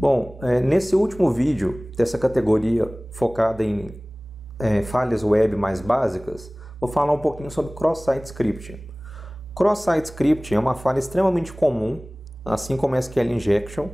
Bom, é, nesse último vídeo dessa categoria focada em é, falhas web mais básicas, vou falar um pouquinho sobre cross-site scripting. Cross-site scripting é uma falha extremamente comum, assim como SQL injection.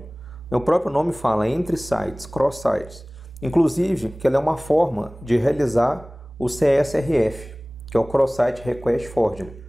O próprio nome fala entre sites, cross-sites. Inclusive, que ela é uma forma de realizar o CSRF, que é o Cross-Site Request Forgery.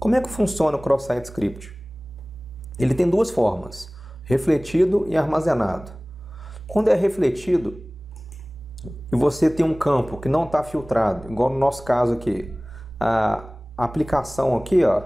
Como é que funciona o Cross-Site Script? Ele tem duas formas refletido e armazenado. Quando é refletido e você tem um campo que não está filtrado, igual no nosso caso aqui, a aplicação aqui, ó,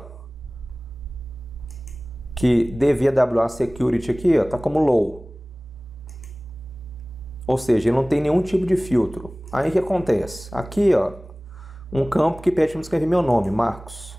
que DVWA Security aqui, ó, tá como low. Ou seja, ele não tem nenhum tipo de filtro. Aí o que acontece? Aqui, ó, um campo que pede para escrever meu nome, Marcos.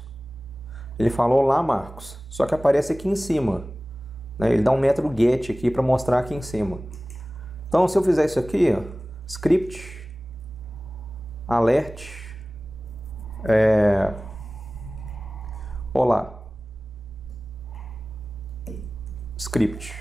Ele falou lá, Marcos, só que aparece aqui em cima. Né? Ele dá um método get aqui para mostrar aqui em cima. Então, se eu fizer isso aqui, ó, script, alert, é, olá, script,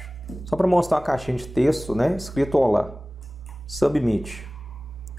só para mostrar a caixinha de texto, né, escrito olá, submit.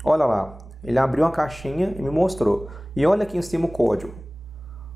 Olha lá, ele abriu uma caixinha e me mostrou. E olha aqui em cima o código.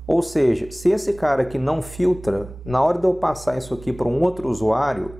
Ou seja, se esse cara aqui não filtra, na hora de eu passar isso aqui para um outro usuário,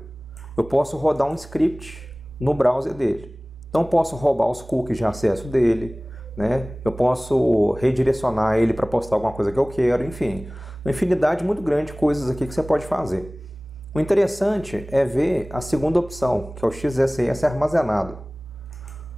eu posso rodar um script no browser dele. Então posso roubar os cookies de acesso dele, né? Eu posso redirecionar ele para postar alguma coisa que eu quero, enfim, uma infinidade muito grande de coisas aqui que você pode fazer. O interessante é ver a segunda opção, que é o XSS armazenado.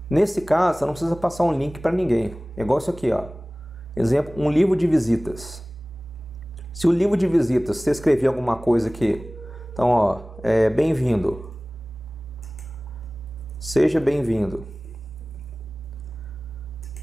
Nesse caso, você não precisa passar um link para ninguém. É igual isso aqui, ó. Exemplo, um livro de visitas. Se o livro de visitas você escrever alguma coisa aqui, então, ó, é bem-vindo. Seja bem-vindo.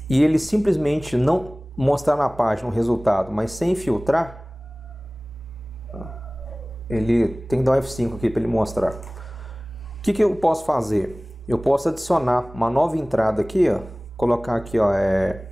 E ele simplesmente não mostrar na página o resultado, mas sem filtrar, ele tem que dar um F5 aqui para ele mostrar. O que, que eu posso fazer? Eu posso adicionar uma nova entrada aqui, ó, colocar aqui, ó, é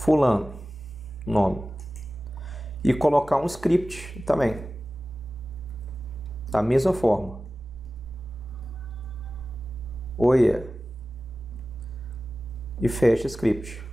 fulano, nome. E colocar um script também. Da mesma forma. Oie. E fecha script.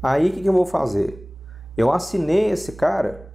Aí o que, que eu vou fazer? Eu assinei esse cara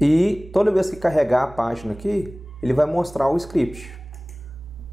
e toda vez que carregar a página aqui, ele vai mostrar o script.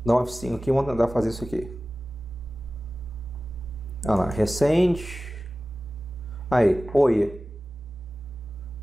Dá um F5 aqui, vamos tentar fazer isso aqui. Olha lá, recente. Aí, oi.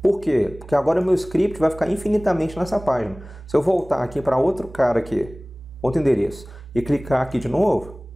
Por quê? Porque agora o meu script vai ficar infinitamente nessa página. Se eu voltar aqui para outro cara aqui, outro endereço, e clicar aqui de novo,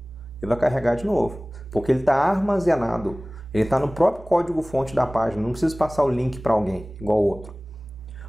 ele vai carregar de novo. Porque ele está armazenado. Ele está no próprio código-fonte da página. Não precisa passar o link para alguém, igual o outro.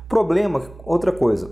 Problema, outra coisa.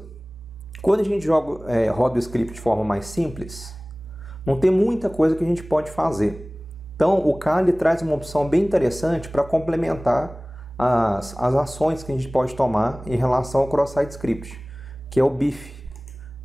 Quando a gente joga, é, roda o script de forma mais simples, não tem muita coisa que a gente pode fazer. Então, o Kali traz uma opção bem interessante para complementar as, as ações que a gente pode tomar em relação ao Cross-Site Script, que é o BIF,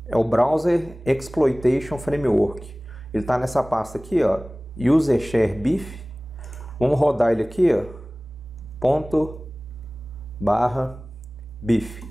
é o Browser Exploitation Framework. Ele está nessa pasta aqui, ó, User Share BIF. Vamos rodar ele aqui, ó, ponto barra BIF.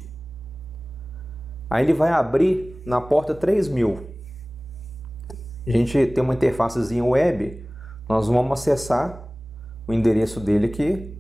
Aí ele vai abrir na porta 3000. A gente tem uma interfacezinha web nós vamos acessar o endereço dele aqui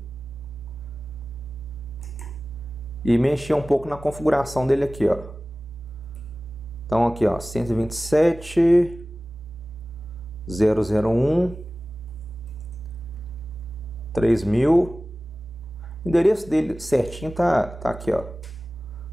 e mexer um pouco na configuração dele aqui, ó. Então aqui, ó, 127 001 3000 o endereço dele certinho tá, tá aqui, ó.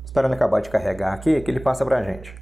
Esperando acabar de carregar aqui, que ele passa pra gente.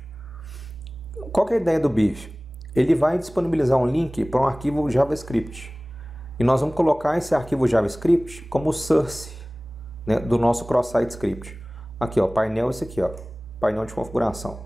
Qual é a ideia do BIF? Ele vai disponibilizar um link para um arquivo JavaScript. E nós vamos colocar esse arquivo JavaScript como source né, do nosso cross-site script. Aqui, ó, painel esse aqui, ó, painel de configuração.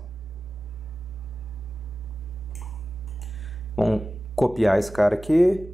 Vamos copiar esse cara aqui.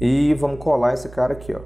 E vamos colar esse cara aqui, ó.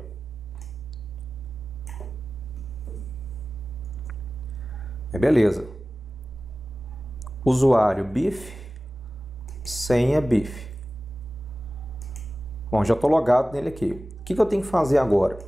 É beleza usuário BIF, senha BIF. Bom, já estou logado nele aqui. O que, que eu tenho que fazer agora?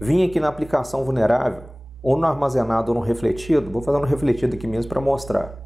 vim aqui na aplicação vulnerável, ou no armazenado ou no refletido, vou fazer no refletido aqui mesmo para mostrar.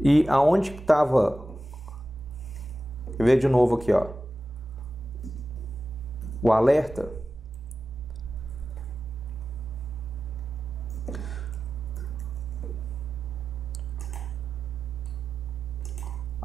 E aonde que estava, ver de novo aqui, ó, o alerta,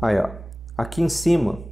Aí, ó, aqui em cima,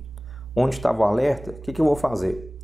onde estava o alerta, o que, que eu vou fazer?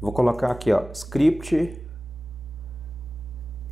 Vou colocar aqui, ó, script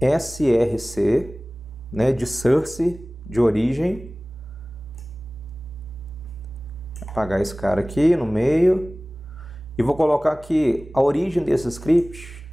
src, né, de source, de origem. Apagar esse cara aqui no meio. E vou colocar aqui a origem desse script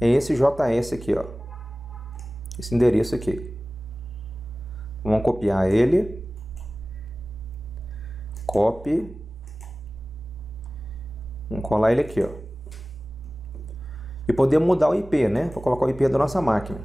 é esse JS aqui, ó. Esse endereço aqui. Vamos copiar ele copy, vamos colar ele aqui, ó. E poder mudar o IP, né? Para colocar o IP da nossa máquina.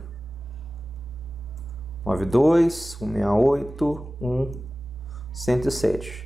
92.168.1.107.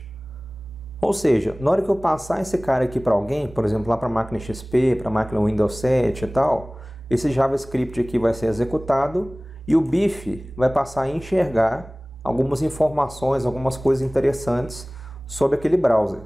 Ou seja, na hora que eu passar esse cara aqui para alguém, por exemplo, lá para a máquina XP, para a máquina Windows 7 e tal, esse JavaScript aqui vai ser executado e o BIF vai passar a enxergar algumas informações, algumas coisas interessantes sobre aquele browser.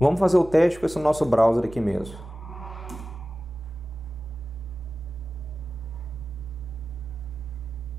Vamos fazer o teste com esse nosso browser aqui mesmo.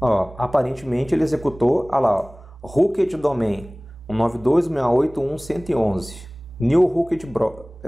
Ó, aparentemente ele executou, olha lá, ó, Rocket Domain 192.168.1.111 New Rocket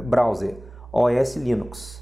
Browser OS Linux.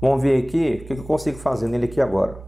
Vamos ver aqui o que eu consigo fazer nele aqui agora.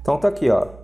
Então tá aqui, ó.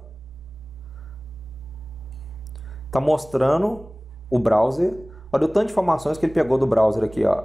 Tá mostrando o browser. Olha o tanto de informações que ele pegou do browser aqui, ó.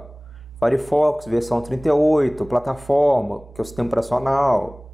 Firefox, versão 38, plataforma, que é o sistema operacional,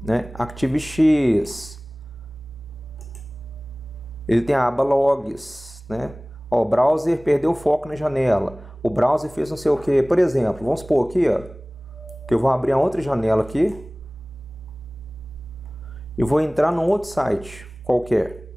né? ActiveX. Ele tem a aba logs, né? Ó, o browser perdeu o foco na janela. O browser fez não sei o que. Por exemplo, vamos supor aqui, ó, que eu vou abrir a outra janela aqui e vou entrar num outro site qualquer.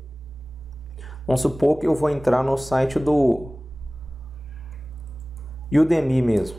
Vamos supor que eu vou entrar no site do Udemy mesmo.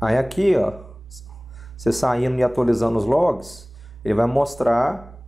Aí aqui, ó, você saindo e atualizando os logs, ele vai mostrar.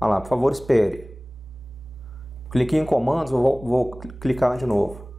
Olha lá, por favor, espere. Cliquei em comandos, vou, vou clicar de novo.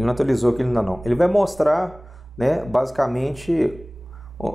Ele não atualizou aqui ainda não. Ele vai mostrar, né, basicamente,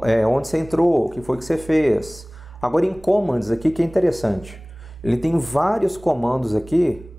é, onde você entrou, o que foi que você fez. Agora em commands aqui que é interessante. Ele tem vários comandos aqui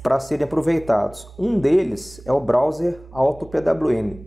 para serem aproveitados. Um deles é o browser AutoPWN.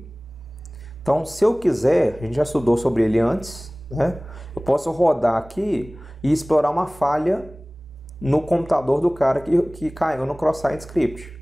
Então, se eu quiser, a gente já estudou sobre ele antes, né? Eu posso rodar aqui e explorar uma falha no computador do cara que, que caiu no cross-site script.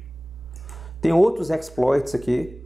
Tem outros exploits aqui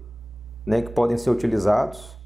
né, que podem ser utilizados.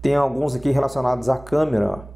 Tem alguns aqui relacionados à câmera.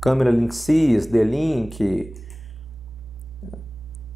Câmera Linksys, D-Link.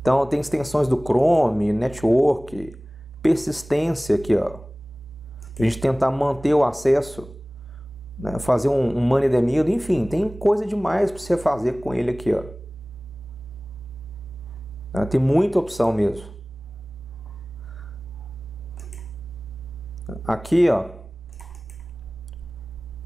Então tem extensões do Chrome, Network, persistência aqui, ó. A gente tentar manter o acesso, né, fazer um, um money middle, enfim, tem coisa demais para você fazer com ele aqui, ó. Tá? Tem muita opção mesmo. Aqui, ó,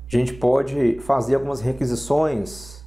a gente pode fazer algumas requisições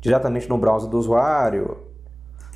diretamente no browser do usuário.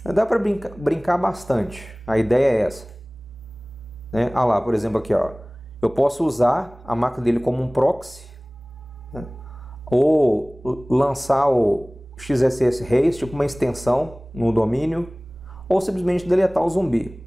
Dá para brincar, bastante. A ideia é essa. Né? Ah lá, por exemplo, aqui, ó, eu posso usar a máquina dele como um proxy, né? ou lançar o XSS Race, tipo uma extensão no domínio ou simplesmente deletar o zumbi.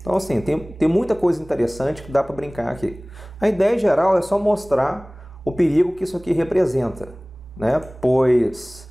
Então, assim, tem, tem muita coisa interessante que dá para brincar aqui. A ideia geral é só mostrar o perigo que isso aqui representa, né? Pois,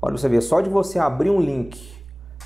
olha, você vê, só de você abrir um link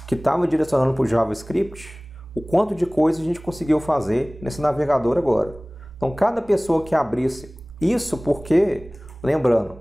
que estava direcionando para o JavaScript, o quanto de coisa a gente conseguiu fazer nesse navegador agora. Então, cada pessoa que abrisse isso, porque, lembrando,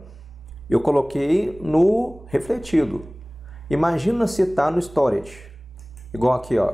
eu coloquei no refletido. Imagina se está no storage. Igual aqui, ó.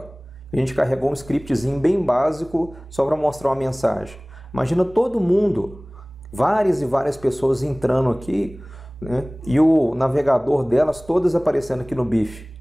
a gente carregou um scriptzinho bem básico só para mostrar uma mensagem. Imagina todo mundo, várias e várias pessoas entrando aqui né, e o navegador delas todas aparecendo aqui no BIF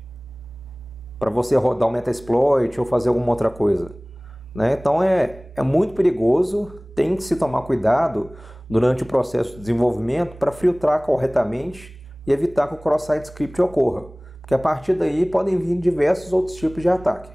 para você rodar o Metasploit ou fazer alguma outra coisa. Né? Então é, é muito perigoso, tem que se tomar cuidado durante o processo de desenvolvimento para filtrar corretamente e evitar que o cross-site script ocorra, porque a partir daí podem vir diversos outros tipos de ataque.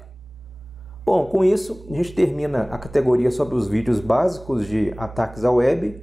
Bom, com isso a gente termina a categoria sobre os vídeos básicos de ataques à web.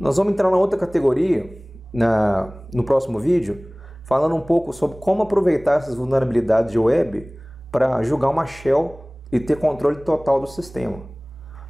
Nós vamos entrar na outra categoria na, no próximo vídeo, falando um pouco sobre como aproveitar essas vulnerabilidades de web para julgar uma shell e ter controle total do sistema.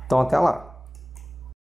Então até lá!